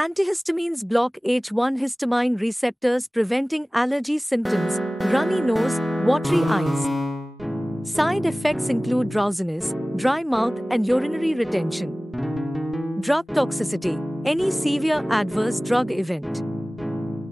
Antihistamines block H1 histamine receptors, preventing allergy symptoms, runny nose, watery eyes. Side effects include drowsiness, dry mouth, and urinary retention. Drug toxicity any severe adverse drug event,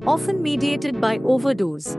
often mediated by overdose.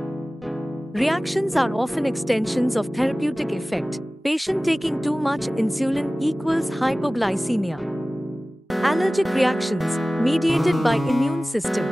Reactions are often extensions of therapeutic effect. Patient taking too much insulin equals hypoglycemia. Allergic reactions, mediated by immune system.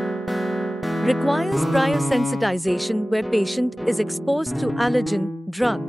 Requires prior sensitization where patient is exposed to allergen, drug.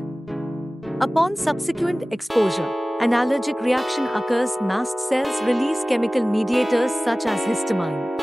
Upon subsequent exposure, an allergic reaction occurs mast cells release chemical mediators such as histamine.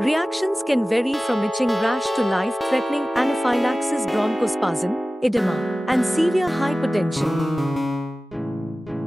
Reactions can vary from itching rash to life-threatening anaphylaxis bronchospasm, edema, and severe hypertension.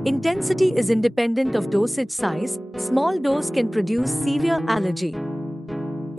Intensity is independent of dosage size, small dose can produce severe allergy.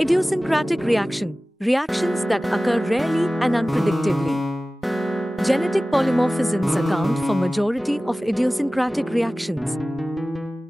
Idiosyncratic reaction, reactions that occur rarely and unpredictably. Genetic polymorphisms account for majority of idiosyncratic reactions.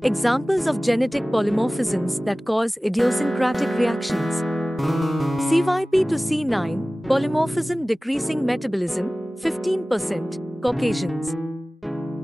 Examples of genetic polymorphisms that cause idiosyncratic reactions. CYP2C9, polymorphism decreasing metabolism, 15%, Caucasians.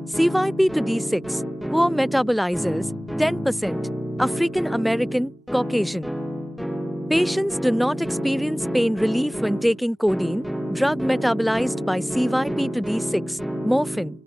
CYP2D6, poor metabolizers, 10%, African American, Caucasian. Patients do not experience pain relief when taking codeine, drug metabolized by CYP2D6, morphine.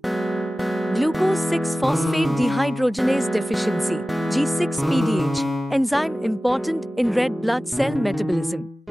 Glucose 6 phosphate dehydrogenase deficiency, G6PDH, enzyme important in red blood cell metabolism.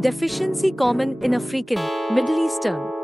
Deficiency common in African, Middle Eastern.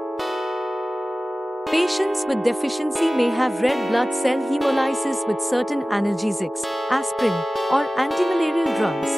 Patients with deficiency may have red blood cell hemolysis with certain analgesics, aspirin, or antimalarial drugs.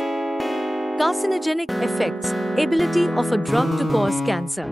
Carcinogenic effects, ability of a drug to cause cancer.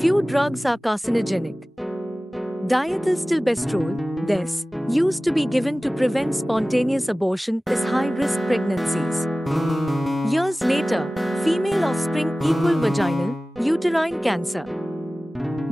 Few drugs are carcinogenic. Diethylstilbestrol, DES, used to be given to prevent spontaneous abortion is high-risk pregnancies. Years later, female offspring equal vaginal, uterine cancer.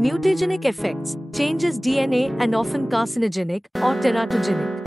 Mutagenic effects, changes DNA and often carcinogenic or teratogenic.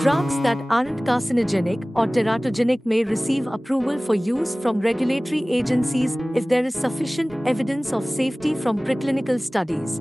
Drugs that aren't carcinogenic or teratogenic may receive approval for use from regulatory agencies if there is sufficient evidence of safety from preclinical studies.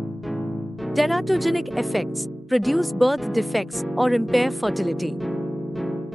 Teratogenic effects produce birth defects or impair fertility.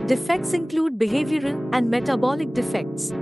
Defects include behavioral and metabolic defects.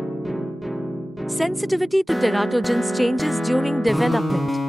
Sensitivity to teratogens changes during development.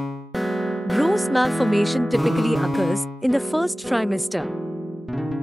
Malformation typically occurs in the first trimester.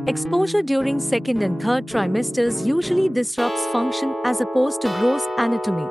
Exposure during second and third trimesters usually disrupts function as opposed to gross anatomy.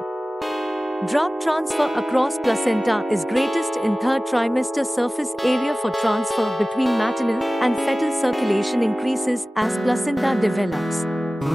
Drug transfer across placenta is greatest in third trimester surface area for transfer between maternal and fetal circulation increases as placenta develops.